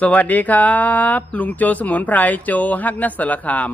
สวัสดีครับ ลุงโจสมุนไพรโจฮักนัสสารคาม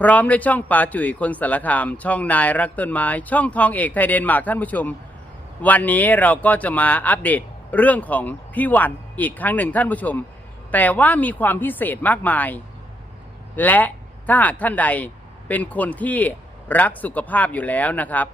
พร้อมด้วยช่องป่าจุ๋ยคนสารคาม ช่องนายรักต้นไม้ ช่องทองเอกไทยเดนมาร์กท่านผู้ชม วันนี้เราก็จะมาอัปเดตเรื่องของพี่วันอีกครั้งหนึ่งท่านผู้ชม แต่ว่ามีความพิเศษมากมาย และถ้าหากท่านใดเป็นคนที่รักสุขภาพอยู่แล้วนะครับ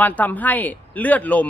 มันทำให้เลือดลม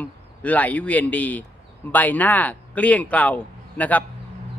ไหลเวียนดี ใบหน้าเกลี้ยงเกลานะครับ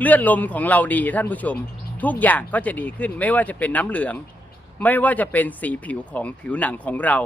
เลือดลมของเราดีท่านผู้ชม ทุกอย่างก็จะดีขึ้นไม่ว่าจะเป็นน้ำเหลือง ไม่ว่าจะเป็นสีผิวของผิวหนังของเรา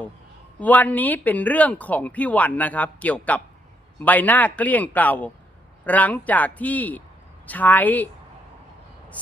วันนี้เป็นเรื่องของพี่วันนะครับ เกี่ยวกับใบหน้าเกลี้ยงเกลาหลังจากที่ใช้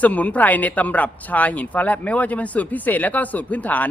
สมุนไพรในตำรับชาหินฟ้าแลบไม่ว่าจะเป็นสูตรพิเศษแล้วก็สูตรพื้นฐาน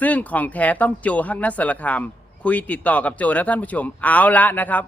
ซึ่งของแท้ต้องโจฮักนัสสารคาม คุยติดต่อกับโจนะท่านผู้ชมเอาละนะครับ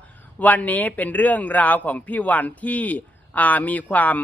วันนี้เป็นเรื่องราวของพี่วันที่ มีความ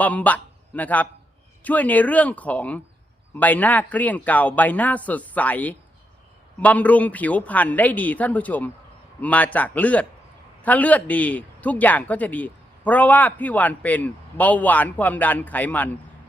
บำบัดนะครับ ช่วยในเรื่องของใบหน้าเกลี้ยงเก่า ใบหน้าสดใสบำรุงผิวพรรณได้ดีท่านผู้ชมมาจากเลือด ถ้าเลือดดีทุกอย่างก็จะดี เพราะว่าพี่วานเป็นเบาหวานความดันไขมัน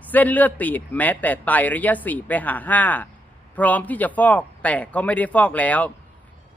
เส้นเลือดตีบแม้แต่ไตระยะสี่ไปหาห้าพร้อมที่จะฟอกแต่ก็ไม่ได้ฟอกแล้ว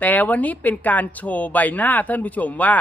แต่วันนี้เป็นการโชว์ใบหน้าท่านผู้ชมว่า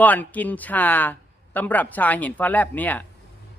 ก่อนกินชา ตำรับชาเห็นฟ้าแลบเนี่ย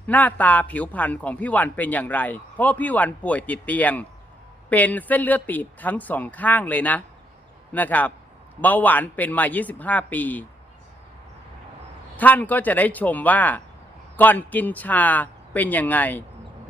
หน้าตาผิวพรรณของพี่วันเป็นอย่างไร เพราะพี่วันป่วยติดเตียง เป็นเส้นเลือดตีบทั้งสองข้างเลยนะนะครับ เบาหวานเป็นมา 25 ปี ท่านก็จะได้ชมว่าก่อนกินชาเป็นยังไง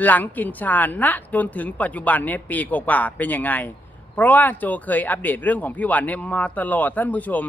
หลังกินชาณจนถึงปัจจุบันเนี่ยปีกว่าๆเป็นยังไง เพราะว่าโจเคยอัปเดตเรื่องของพี่วันเนี่ยมาตลอดท่านผู้ชม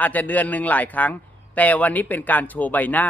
อาจจะเดือนหนึ่งหลายครั้ง แต่วันนี้เป็นการโชว์ใบหน้า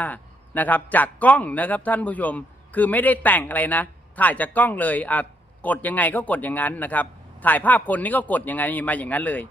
นะครับ จากกล้องนะครับท่านผู้ชมคือไม่ได้แต่งอะไรนะ ถ่ายจากกล้องเลยอะกดยังไงก็กดอย่างนั้นนะครับ ถ่ายภาพคนนี้ก็กดยังไงมาอย่างนั้นเลย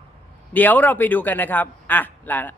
เดี๋ยวเราไปดูกันนะครับอะลานะ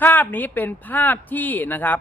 ภาพนี้เป็นภาพที่นะครับ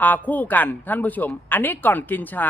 อ่าคู่กันท่านผู้ชม อันนี้ก่อนกินชา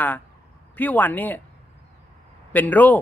พี่วันนี่เป็นโรค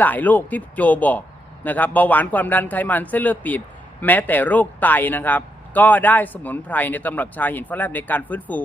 หลายๆโรคที่โจบอกนะครับเบาหวานความดันไขมันเส้นเลือดตีบแม้แต่โรคไตนะครับ ก็ได้สมุนไพรในตำรับชาหินฟ้าแลบในการฟื้นฟู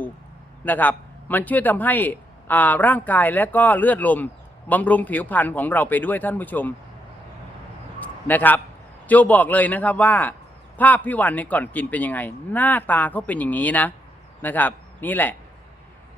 นะครับ มันช่วยทำให้อ่าร่างกายและก็เลือดลมบำรุงผิวพรรณของเราไปด้วยท่านผู้ชมนะครับ โจบอกเลยนะครับว่าภาพพี่วันในก่อนกินเป็นยังไง หน้าตาเขาเป็นอย่างนี้นะนะครับ นี่แหละ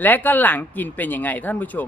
และก็หลังกินเป็นยังไงท่านผู้ชม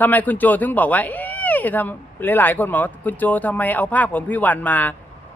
ทำไมคุณโจถึงบอกว่า เอ๊ะทำหลายๆคนบอกว่าคุณโจทำไมเอาภาพของพี่วันมา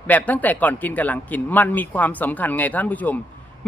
แบบตั้งแต่ก่อนกินกับหลังกิน มันมีความสำคัญไงท่านผู้ชม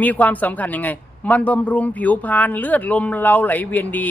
มีความสำคัญยังไง มันบำรุงผิวพรรณเลือดลมเราไหลเวียนดี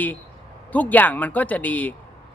ทุกอย่างมันก็จะดี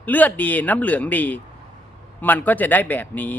เลือดดีน้ำเหลืองดี มันก็จะได้แบบนี้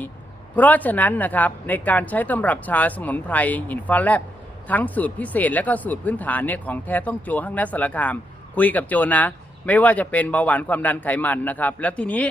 เพราะฉะนั้นนะครับในการใช้ตำรับชาสมุนไพรหินฟ้าแลบทั้งสูตรพิเศษและก็สูตรพื้นฐานเนี่ยของแท้ต้องโจห้างนัสสารคาม คุยกับโจนะ ไม่ว่าจะเป็นเบาหวานความดันไขมันนะครับ แล้วทีนี้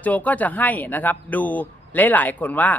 โจก็จะให้นะครับดูหลายๆคนว่า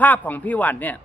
ภาพของพี่วันเนี่ย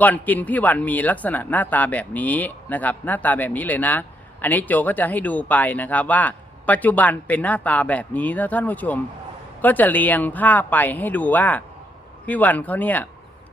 ก่อนกินพี่วันมีลักษณะหน้าตาแบบนี้นะครับ หน้าตาแบบนี้เลยนะ อันนี้โจก็จะให้ดูไปนะครับว่าปัจจุบันเป็นหน้าตาแบบนี้นะท่านผู้ชม ก็จะเรียงภาพไปให้ดูว่าพี่วันเขาเนี่ย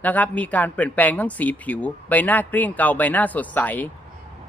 นะครับมีการเปลี่ยนแปลงทั้งสีผิว ใบหน้าเกลี้ยงเกาใบหน้าสดใส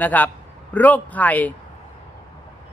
นะครับ โรคภัย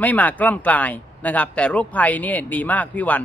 ไม่มากล้ำกลายนะครับ แต่โรคภัยนี่ดีมากพี่วัน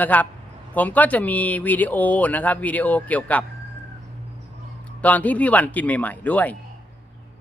นะครับ ผมก็จะมีวิดีโอนะครับวิดีโอเกี่ยวกับ ตอนที่พี่วันกินใหม่ ๆ ด้วย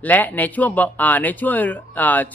และในช่วงในช่วย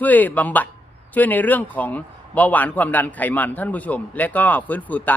ช่วยบำบัดช่วยในเรื่องของเบาหวานความดันไขมันท่านผู้ชม และก็ฟื้นฟูไต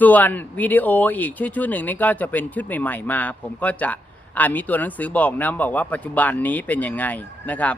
ส่วนวิดีโออีกชุดชุดหนึ่งนี่ก็จะเป็นชุดใหม่ ๆ มา ผมก็จะอ่ามีตัวหนังสือบอกนะบอกว่าปัจจุบันนี้เป็นยังไงนะครับ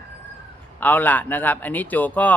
เอาละนะครับ อันนี้โจก็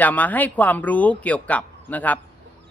จะมาให้ความรู้เกี่ยวกับนะครับ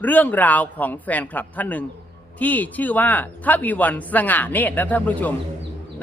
เรื่องราวของแฟนคลับท่านหนึ่งที่ชื่อว่าทวีวันสง่าเนตรนะท่านผู้ชม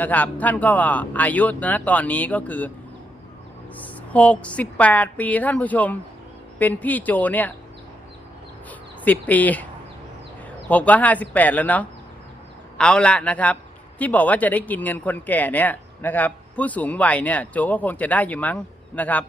นะครับ ท่านก็อายุนะตอนนี้ก็คือ 68 ปีท่านผู้ชมเป็นพี่โจเนี่ย10 ปี ผมก็ 58 แล้วเนาะเอาละนะครับ ที่บอกว่าจะได้กินเงินคนแก่เนี่ยนะครับ ผู้สูงวัยเนี่ยโจก็คงจะได้อยู่มั้งนะครับ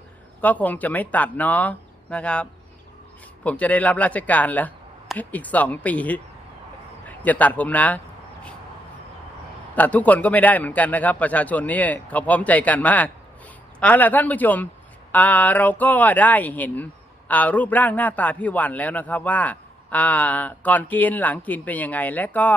ก็คงจะไม่ตัดเนาะนะครับ ผมจะได้รับราชการแล้ว อีกสองปี อย่าตัดผมนะ ตัดทุกคนก็ไม่ได้เหมือนกันนะครับ ประชาชนนี่เขาพร้อมใจกันมากเอาล่ะท่านผู้ชมเราก็ได้เห็นรูปร่างหน้าตาพี่วันแล้วนะครับว่าก่อนกินหลังกินเป็นยังไง และก็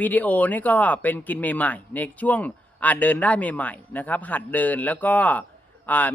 วิดีโอนี่ก็เป็นกินใหม่ๆในช่วงอาจเดินได้ใหม่ๆนะครับ หัดเดินแล้วก็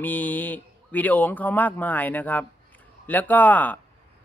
มีวิดีโอของเขามากมายนะครับ แล้วก็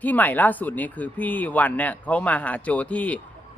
ที่ใหม่ล่าสุดนี่คือพี่วันเนี่ยเขามาหาโจที่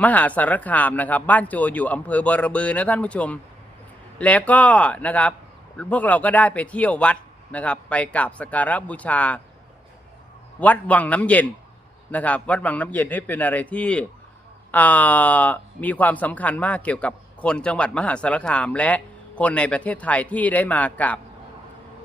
มหาสารคามนะครับ บ้านโจอยู่อำเภอบรบือนะท่านผู้ชม แล้วก็นะครับ พวกเราก็ได้ไปเที่ยววัดนะครับ ไปกราบสักการะบูชา วัดวังน้ำเย็นนะครับ วัดวังน้ำเย็นนี่เป็นอะไรที่มีความสำคัญมากเกี่ยวกับคนจังหวัดมหาสารคาม และคนในประเทศไทยที่ได้มากราบ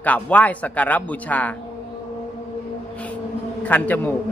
กราบไหว้สักการะบูชา คันจมูก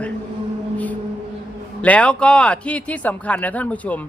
แล้วก็ที่ที่สำคัญนะท่านผู้ชม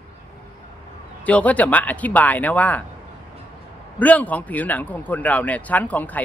โจก็จะมาอธิบายนะว่า เรื่องของผิวหนังของคนเราเนี่ย ชั้นของไข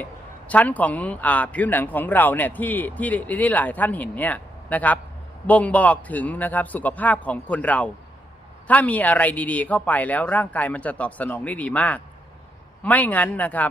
ชั้นของอผิวหนังของเราเนี่ยที่ที่ที่หลายท่านเห็นเนี่ยนะครับ บ่งบอกถึงนะครับสุขภาพของคนเรา ถ้ามีอะไรดีๆ เข้าไปแล้วร่างกายมันจะตอบสนองได้ดีมาก ไม่งั้นนะครับ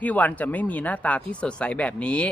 พี่วันจะไม่มีหน้าตาที่สดใสแบบนี้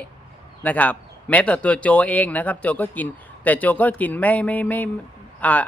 นะครับ แม้แต่ตัวโจเองนะครับ โจก็กิน แต่โจก็กินไม่ไม่ไม่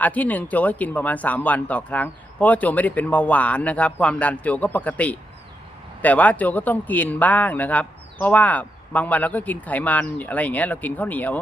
อาทิตย์หนึ่งโจก็กินประมาณ 3 วันต่อครั้ง เพราะว่าโจไม่ได้เป็นเบาหวานนะครับ ความดันโจก็ปกติ แต่ว่าโจก็ต้องกินบ้างนะครับ เพราะว่าบางวันเราก็กินไขมันอะไรอย่างเงี้ยเรากินข้าวเหนียว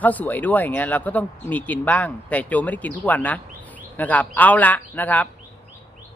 ข้าวสวยด้วยอย่างเงี้ยเราก็ต้องมีกินบ้าง แต่โจไม่ได้กินทุกวันนะนะครับ เอาละนะครับ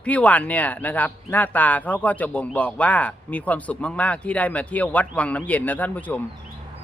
พี่วันเนี่ยนะครับ หน้าตาเขาก็จะบ่งบอกว่ามีความสุขมาก ๆ ที่ได้มาเที่ยววัดวังน้ำเย็นนะท่านผู้ชม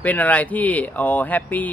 เป็นอะไรที่โอ้แฮปปี้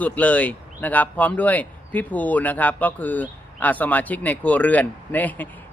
สุดๆเลยนะครับ พร้อมด้วยพี่ภูนะครับก็คืออสมาชิกในครัวเรือนใน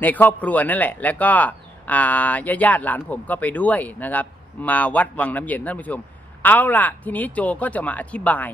ในครอบครัวนั่นแหละ แล้วก็ญาติญาติหลานผมก็ไปด้วยนะครับ มาวัดวังน้ำเย็นท่านผู้ชม เอาละทีนี้โจก็จะมาอธิบาย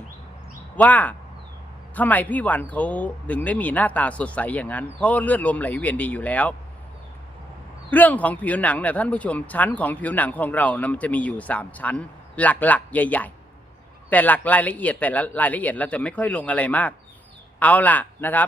ว่าทำไมพี่วันเขาถึงได้มีหน้าตาสดใสอย่างนั้น เพราะาเลือดลมไหลเวียนดีอยู่แล้ว เรื่องของผิวหนังเนี่ยท่านผู้ชมชั้นของผิวหนังของเรานะมันจะมีอยู่ 3 ชั้น หลักๆ ใหญ่ ๆ แต่หลักรายละเอียดแต่ละรายละเอียดเราจะไม่ค่อยลงอะไรมาก เอาล่ะนะครับ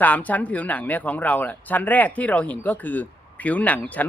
สามชั้นผิวหนังเนี่ยของเราล่ะชั้นแรกที่เราเห็นก็คือผิวหนังชั้น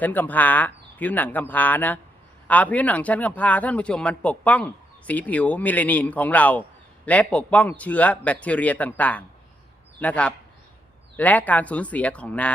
ชั้นกำพร้า ผิวหนังกำพร้านะอ่าผิวหนังชั้นกำพร้าท่านผู้ชมมันปกป้องสีผิวมิเลนินของเรา และปกป้องเชื้อแบคทีเรียต่างๆนะครับ และการสูญเสียของน้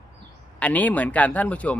ำอันนี้เหมือนกันท่านผู้ชม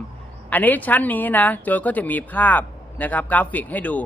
อันนี้ชั้นนี้นะโจก็จะมีภาพนะครับกราฟิกให้ดู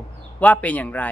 ว่าเป็นอย่างไร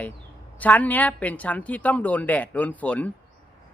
ชั้นเนี้ยเป็นชั้นที่ต้องโดนแดดโดนฝน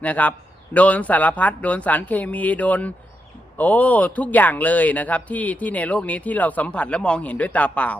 นะครับ โดนสารพัดโดนสารเคมีโดนโอ้ทุกอย่างเลยนะครับที่ที่ในโลกนี้ที่เราสัมผัสและมองเห็นด้วยตาเปล่า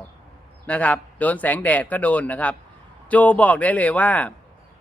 นะครับ โดนแสงแดดก็โดนนะครับ โจบอกได้เลยว่า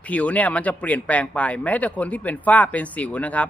ผิวเนี่ยมันจะเปลี่ยนแปลงไป แม้แต่คนที่เป็นฝ้าเป็นสิวนะครับ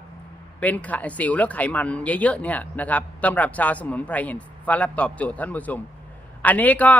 เป็นไขสิวแล้วไขมันเยอะๆเนี่ยนะครับตำรับชาวสมุนไพรเห็นฟ้ารับตอบโจทย์ท่านผู้ชม อันนี้ก็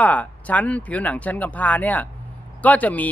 ชั้นผิวหนังชั้นกำพร้าเนี่ย ก็จะมี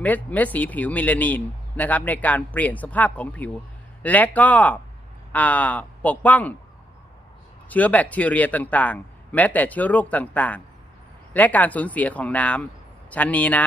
เม็ดเม็ดสีผิวมิลานินนะครับในการเปลี่ยนสภาพของผิว และก็ปกป้องเชื้อแบคทีเรียต่างๆ แม้แต่เชื้อโรคต่างๆ และการสูญเสียของน้ำชั้นนี้นะ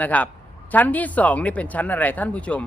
นะครับ ชั้นที่สองนี่เป็นชั้นอะไรท่านผู้ชม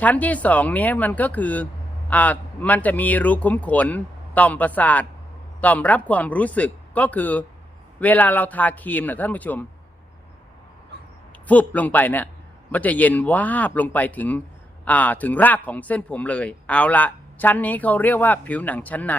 ชั้นที่สองนี้มันก็คืออมันจะมีรูคุ้มขน ต่อมประสาท ต่อมรับความรู้สึกก็คือ เวลาเราทาครีมนะท่านผู้ชม ฟุบลงไปเนี่ยมันจะเย็นวาบลงไปถึงอ่าถึงรากของเส้นผมเลย เอาละชั้นนี้เขาเรียกว่าผิวหนังชั้นใน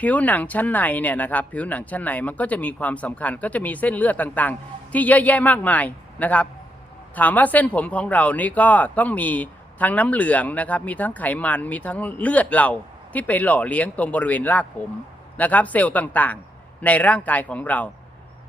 ผิวหนังชั้นในเนี่ยนะครับผิวหนังชั้นในมันก็จะมีความสำคัญก็จะมีเส้นเลือดต่างๆ ที่เยอะแยะมากมายนะครับ ถามว่าเส้นผมของเรานี่ก็ต้องมีทั้งน้ำเหลืองนะครับมีทั้งไขมันมีทั้งเลือดเราที่ไปหล่อเลี้ยงตรงบริเวณรากผมนะครับ เซลล์ต่างๆ ในร่างกายของเรา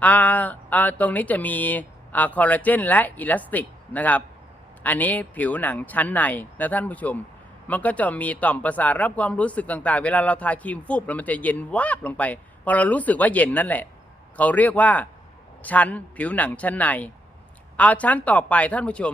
อ่าอ่าตรงนี้จะมี คอลลาเจนและอิลาสติกนะครับ อันนี้ผิวหนังชั้นในนะท่านผู้ชม มันก็จะมีต่อมประสาทรับความรู้สึกต่างๆ เวลาเราทาครีมฟูบแล้วมันจะเย็นวาบลงไป พอเรารู้สึกว่าเย็นนั่นแหละ เขาเรียกว่าชั้นผิวหนังชั้นใน เอาชั้นต่อไปท่านผู้ชม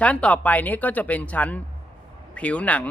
ชั้นต่อไปนี้ก็จะเป็นชั้นผิวหนัง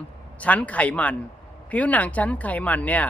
ชั้นไขมัน ผิวหนังชั้นไขมันเนี่ย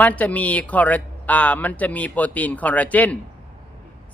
มันจะมีคอลลาอ่ามันจะมีโปรตีนคอลลาเจน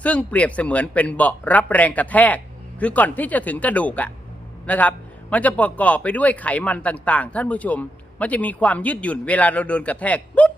ซึ่งเปรียบเสมือนเป็นเบาะรับแรงกระแทก คือก่อนที่จะถึงกระดูกอะนะครับ มันจะประกอบไปด้วยไขมันต่างๆ ท่านผู้ชม มันจะมีความยืดหยุ่นเวลาเราโดนกระแทกปุ๊บ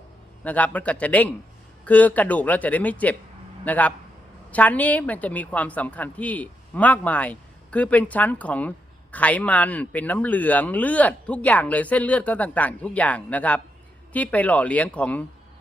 นะครับ มันก็จะเด้ง คือกระดูกเราจะได้ไม่เจ็บนะครับ ชั้นนี้มันจะมีความสำคัญที่มากมาย คือเป็นชั้นของไขมันเป็นน้ำเหลืองเลือดทุกอย่างเลยเส้นเลือดก็ต่างๆ ทุกอย่างนะครับ ที่ไปหล่อเลี้ยงของ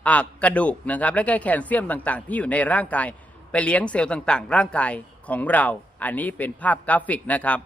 อกระดูกนะครับ และก็แคลเซียมต่างๆ ที่อยู่ในร่างกาย ไปเลี้ยงเซลล์ต่างๆ ร่างกายของเรา อันนี้เป็นภาพกราฟิกนะครับ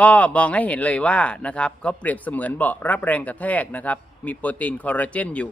ก็มองให้เห็นเลยว่านะครับก็เปรียบเสมือนเบาะรับแรงกระแทกนะครับ มีโปรตีนคอลลาเจนอยู่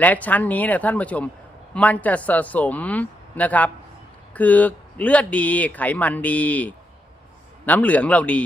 และชั้นนี้เนี่ยท่านผู้ชมมันจะสะสมนะครับ คือเลือดดีไขมันดี น้ำเหลืองเราดี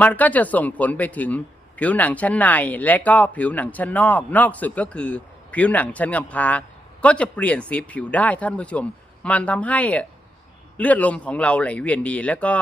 มันก็จะส่งผลไปถึงผิวหนังชั้นในและก็ผิวหนังชั้นนอก นอกสุดก็คือผิวหนังชั้นกำพร้า ก็จะเปลี่ยนสีผิวได้ท่านผู้ชม มันทำให้เลือดลมของเราไหลเวียนดี แล้วก็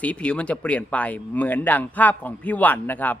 สีผิวมันจะเปลี่ยนไปเหมือนดังภาพของพี่วันนะครับ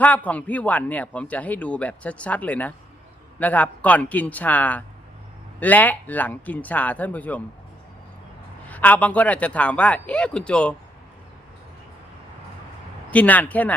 ภาพของพี่วันเนี่ยผมจะให้ดูแบบชัดๆเลยนะนะครับ ก่อนกินชา และหลังกินชาท่านผู้ชมอาบางคนอาจจะถามว่า เอ๊ะคุณโจ กินนานแค่ไหน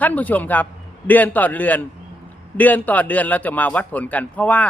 ท่านผู้ชมครับ เดือนต่อเดือน เดือนต่อเดือนเราจะมาวัดผลกัน เพราะว่า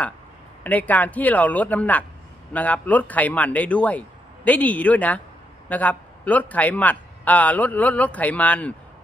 ในการที่เราลดน้ำหนักนะครับ ลดไขมันได้ด้วย ได้ดีด้วยนะนะครับ ลดไขมันอ่าลดลดลดไขมัน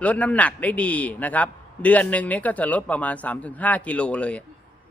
ลดน้ำหนักได้ดีนะครับ เดือนหนึ่งนี้ก็จะลดประมาณ 3-5กิโลเลย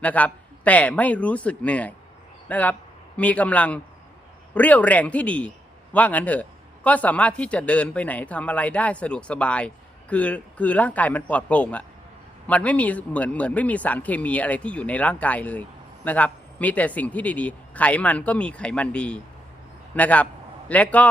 นะครับ แต่ไม่รู้สึกเหนื่อยนะครับ มีกำลังเรี่ยวแรงที่ดี ว่างั้นเถอะ ก็สามารถที่จะเดินไปไหนทำอะไรได้สะดวกสบาย คือคือร่างกายมันปลอดโปร่งอะ่ะ มันไม่มีเหมือนเหมือนไม่มีสารเคมีอะไรที่อยู่ในร่างกายเลยนะครับ มีแต่สิ่งที่ดีๆ ไขมันก็มีไขมันดีนะครับ และก็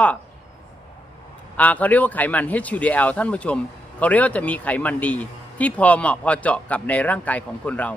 เขาเรียกว่าไขมัน HDL ท่านผู้ชม เขาเรียกว่าจะมีไขมันดี ที่พอเหมาะพอเจาะกับในร่างกายของคนเรา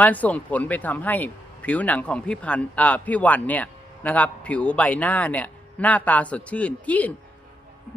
มันส่งผลไปทำให้ผิวหนังของพี่พันพี่วันเนี่ยนะครับ ผิวใบหน้าเนี่ยหน้าตาสดชื่นที่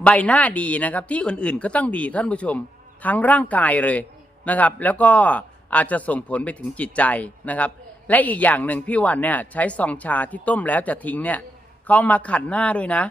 ใบหน้าดีนะครับ ที่อื่นๆก็ต้องดีท่านผู้ชม ทั้งร่างกายเลย นะครับ แล้วก็อาจจะส่งผลไปถึงจิตใจนะครับ และอีกอย่างหนึ่งพี่วันเนี่ยใช้ซองชาที่ต้มแล้วจะทิ้งเนี่ยเขามาขัดหน้าด้วยนะ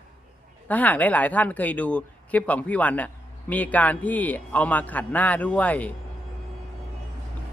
ถ้าหากหลาย ๆ ท่านเคยดูคลิปของพี่วันน่ะมีการที่เอามาขัดหน้าด้วย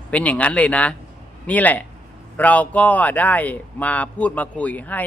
เป็นอย่างนั้นเลยนะ นี่แหละ เราก็ได้มาพูดมาคุยให้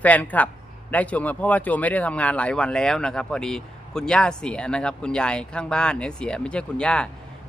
แฟนคลับได้ชมกันเพราะว่าโจไม่ได้ทำงานหลายวันแล้วนะครับ พอดีคุณย่าเสียนะครับ คุณยายข้างบ้านเนี่ยเสีย ไม่ใช่คุณย่า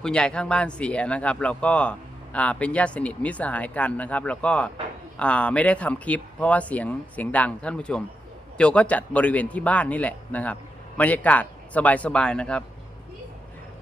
คุณยายข้างบ้านเสียนะครับ เราก็เป็นญาติสนิทมิตรสหายกันนะครับ แล้วก็ไม่ได้ทำคลิป เพราะว่าเสียงเสียงดังท่านผู้ชม โจก็จัดบริเวณที่บ้านนี่แหละนะครับบรรยากาศสบายๆนะครับ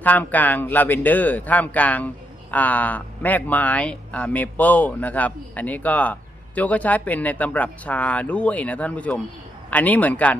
ท่ามกลางลาเวนเดอร์ท่ามกลางแมกไม้เมเปิลนะครับ อันนี้ก็โจก็ใช้เป็นในตำรับชาด้วยนะท่านผู้ชม อันนี้เหมือนกัน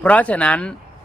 เพราะฉะนั้น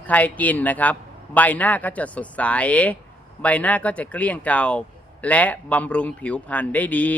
ใครกินนะครับ ใบหน้าก็จะสดใส ใบหน้าก็จะเกลี้ยงเกลาและบำรุงผิวพรรณได้ดี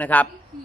นะครับ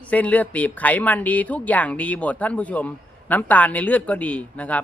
เส้นเลือดตีบไขมันดีทุกอย่างดีหมดท่านผู้ชม น้ำตาลในเลือดก็ดีนะครับ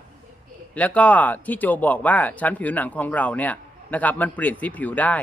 แล้วก็ที่โจบอกว่าชั้นผิวหนังของเราเนี่ยนะครับมันเปลี่ยนสีผิวได้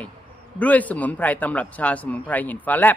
ด้วยสมุนไพรตำรับชาสมุนไพรหินฟ้าแลบ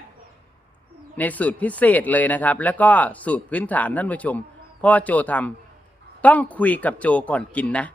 ในสูตรพิเศษเลยนะครับ แล้วก็สูตรพื้นฐานท่านผู้ชมเพราะว่าโจทำต้องคุยกับโจก่อนกินนะ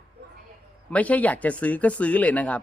ไม่ใช่อยากจะซื้อก็ซื้อเลยนะครับ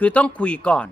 คือต้องคุยก่อน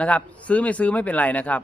นะครับ ซื้อไม่ซื้อไม่เป็นไรนะครับ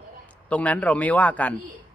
ตรงนั้นเราไม่ว่ากัน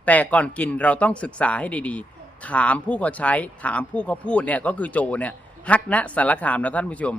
แต่ก่อนกินเราต้องศึกษาให้ดีๆ ถามผู้เขาใช้ถามผู้เขาพูดเนี่ยก็คือโจเนี่ยฮักณสารคามนะท่านผู้ชม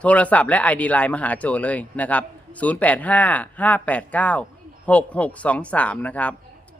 โทรศัพท์และ ID ไลน์มาหาโจเลยนะครับ 0855896623 นะครับ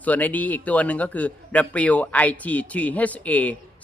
ส่วน ID อีกตัวหนึ่งก็คือ WITTHA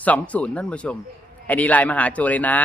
20 ท่านผู้ชม ID ไลน์มาหาโจเลยนะ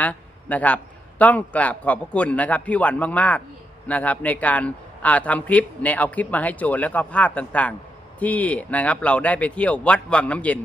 นะครับ ต้องกราบขอบพระคุณนะครับ พี่วันมากๆ นะครับในการาทำคลิปในเอาคลิปมาให้โจแล้วก็ภาพต่างๆ ที่นะครับเราได้ไปเที่ยววัดวังน้ำเย็น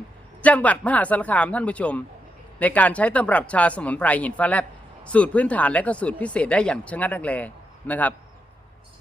จังหวัดมหาสารคามท่านผู้ชม ในการใช้ตำรับชาสมุนไพรหินฟ้าแลบสูตรพื้นฐานและก็สูตรพิเศษได้อย่างชะงัดนักแลนะครับ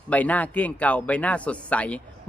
ใบหน้าเกลี้ยงเกาใบหน้าสดใส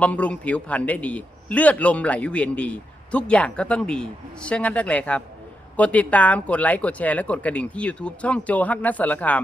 บำรุงผิวพรรณได้ดี เลือดลมไหลเวียนดี ทุกอย่างก็ต้องดีชะงัดนักแลครับ กดติดตามกดไลค์กดแชร์และกดกระดิ่งที่ YouTube ช่องโจฮักนัสสารคาม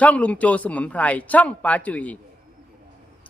ช่องลุงโจสมุนไพร ช่องป้าจุย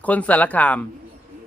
คนสารคาม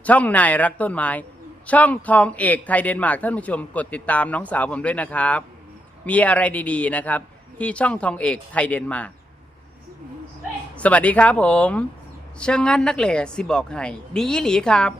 ช่องนายรักต้นไม้ ช่องทองเอกไทยเดนมาร์กท่านผู้ชมกดติดตามน้องสาวผมด้วยนะครับ มีอะไรดีๆนะครับ ที่ช่องทองเอกไทยเดนมาร์กสวัสดีครับผมช่างงั้นนักเลสิบอกให้ดีอีหลีครับ